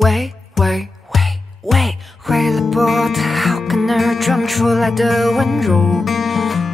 喂喂喂喂为了博得好感而装出来的温柔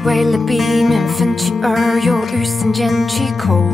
为了避免分歧而犹豫三缄其口